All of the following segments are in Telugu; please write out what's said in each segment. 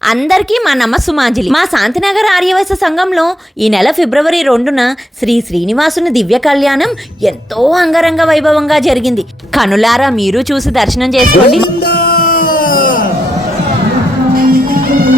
అందరికీ మా నమస్సుమాంజలి. మా శాంతినగర్ ఆర్యవైశ్య సంఘంలో ఈ నెల ఫిబ్రవరి రెండున శ్రీ శ్రీనివాసుని దివ్య కళ్యాణం ఎంతో అంగరంగ వైభవంగా జరిగింది. కనులారా మీరు చూసి దర్శనం చేసుకోండి. మా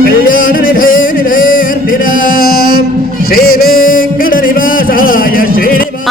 మహిళా నిధేర్ధిరాం అందరం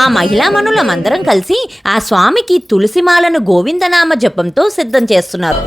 ఆ మహిళా మనులమందరం కలిసి ఆ స్వామికి తులసిమాలను గోవిందనామ జపంతో సిద్ధం చేస్తున్నారు.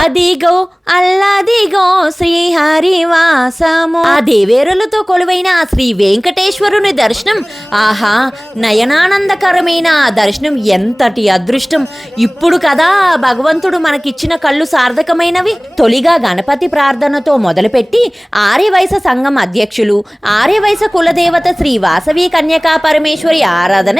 అదిగో అల్లాదిగో శ్రీహరివాసము ఆ దేవేరులతో కొలువైన శ్రీ వెంకటేశ్వరుని దర్శనం ఆహా నయనానందకరమైన ఆ దర్శనం ఎంతటి అదృష్టం. ఇప్పుడు కదా భగవంతుడు మనకిచ్చిన కళ్ళు సార్థకమైనవి. తొలిగా గణపతి ప్రార్థనతో మొదలుపెట్టి ఆర్యవైశ్య సంఘం అధ్యక్షులు ఆర్యవైశ్య కులదేవత శ్రీ వాసవి కన్యకా పరమేశ్వరి ఆరాధన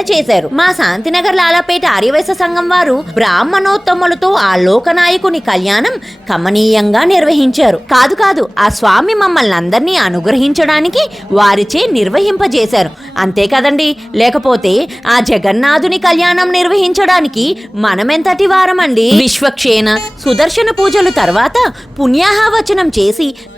చేశారు. మా శాంతినగర్ లాలపేట ఆర్యవైశ సంఘం వారు బ్రాహ్మణోత్తములతో ఆ లోకనాయకుని కళ్యాణం కమనీయంగా నిర్వహించారు. కాదు కాదు ఆ స్వామి మమ్మల్ని అందరినీ అనుగ్రహించడానికి వారిచే నిర్వహింపజేశారు. అంతే కదండి? లేకపోతే ఆ జగన్నాథుని కళ్యాణం నిర్వహించడానికి మనమెంతటి వారమండి? విశ్వక్షేణ. సుదర్శన పూజలు తర్వాత పుణ్యాహవచనం చేసి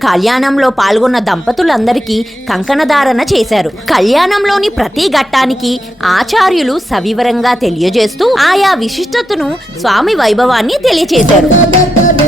కళ్యాణంలో పాల్గొన్న దంపతులందరికీ కంకణధారణ చేశారు. కళ్యాణంలోని ప్రతి ఘట్టానికి ఆచార్యులు సవివరంగా తెలియజేస్తూ ఆయా విశిష్టతను స్వామి వైభవాన్ని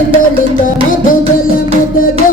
ದಲಿತ ಮಧುಬಲ ಮದಗೋ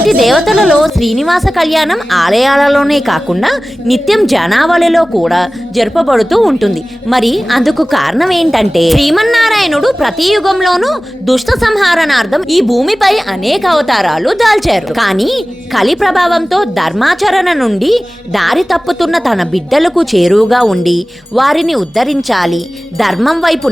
ముక్కోటి దేవతలలో శ్రీనివాస కళ్యాణం ఆలయాలలోనే కాకుండా నిత్యం జనావళిలో కూడా జరపబడుతూ ఉంటుంది. మరి అందుకు కారణం ఏంటంటే శ్రీమన్నారాయణుడు ప్రతి యుగంలోనూ దుష్ట సంహారణార్థం ఈ భూమిపై అనేక అవతారాలు దాల్చారు. కానీ కలి ప్రభావంతో ధర్మాచరణ నుండి దారి తప్పుతున్న తన బిడ్డలకు చేరువుగా ఉండి వారిని ఉద్ధరించాలి ధర్మం వైపు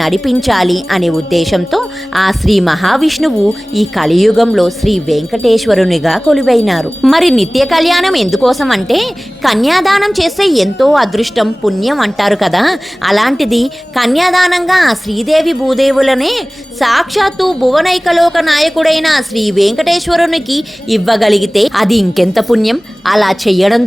నడిపించాలి అనే ఉద్దేశంతో ఆ శ్రీ మహావిష్ణువు ఈ కలియుగంలో శ్రీ వెంకటేశ్వరునిగా కొలువైనారు. మరి నిత్య కళ్యాణం ఎందుకోసం అంటే కన్యాదానం చేస్తే ఎంతో అదృష్టం పుణ్యం అంటారు కదా. అలాంటిది కన్యాదానంగా ఆ శ్రీదేవి భూదేవులనే సాక్షాత్తు భువనైకలోక నాయకుడైన శ్రీ వెంకటేశ్వరునికి ఇవ్వగలిగితే అది ఇంకెంత పుణ్యం. అలా చెయ్యడం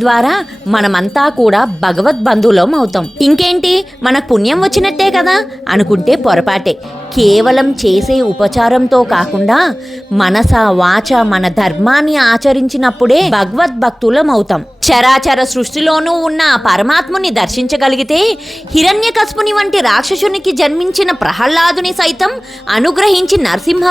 ద్వారా మనమంతా కూడా భగవద్ బంధువులం అవుతాం. ఇంకేంటి మనకు పుణ్యం వచ్చినట్టే కదా అనుకుంటే పొరపాటే. కేవలం చేసే ఉపచారంతో కాకుండా మనస వాచ మన ధర్మాన్ని ఆచరించినప్పుడే భగవద్భక్తులం అవుతాం. చరాచర సృష్టిలోనూ ఉన్న ఆ పరమాత్ముని దర్శించగలిగితే హిరణ్యకస్పుని వంటి రాక్షసునికి జన్మించిన ప్రహ్లాదుని సైతం అనుగ్రహించి నరసింహ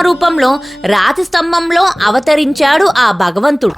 రూపంలో రాతి స్తంభంలో అవతరించాడు ఆ భగవంతుడు.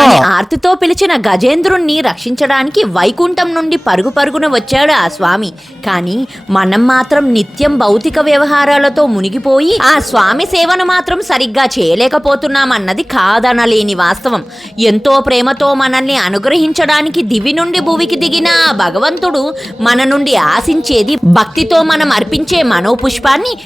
అని ఆర్తితో పిలిచిన గజేంద్రుణ్ణి రక్షించడానికి వైకుంఠం నుండి పరుగు పరుగున వచ్చాడు ఆ స్వామి. కానీ మనం మాత్రం నిత్యం భౌతిక వ్యవహారాలతో మునిగిపోయి ఆ స్వామి సేవను మాత్రం సరిగ్గా చేయలేకపోతున్నామన్నది కాదనలేని వాస్తవం. ఎంతో ప్రేమతో మనల్ని అనుగ్రహించడానికి దివి నుండి భూమికి దిగిన ఆ భగవంతుడు మన నుండి ఆశించేది భక్తితో మనం అర్పించే మనోపుష్పాన్ని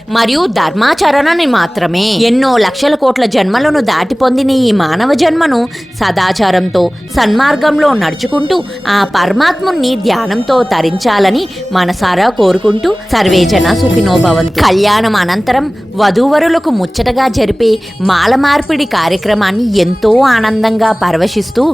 మరియు ధర్మాచరణని మాత్రమే. ఎన్నో లక్షల కోట్ల జన్మలను దాటి పొందిన ఈ మానవ జన్మను సదాచారంతో సన్మార్గంలో నడుచుకుంటూ ఆ పరమాత్ముణ్ణి ధ్యానంతో తరించాలని మనసారా కోరుకుంటూ సర్వేజన సుఖినోభవంతు కళ్యాణం అనంతరం వధూవరులకు ముచ్చటగా జరిపే మాల మార్పిడి కార్యక్రమాన్ని ఎంతో ఆనందంగా పరవశిస్తూ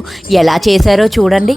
ఎలా చేశారో చూడండి.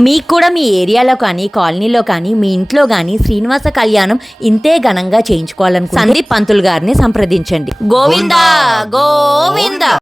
మీకు కూడా మీ ఏరియాలో కానీ కాలనీలో కానీ మీ ఇంట్లో కానీ శ్రీనివాస కళ్యాణం ఇంతే ఘనంగా చేయించుకోవాలనుకుంటే సందీప్ పంతులు గారిని సంప్రదించండి. గోవిందా. గోవిందా.